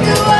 do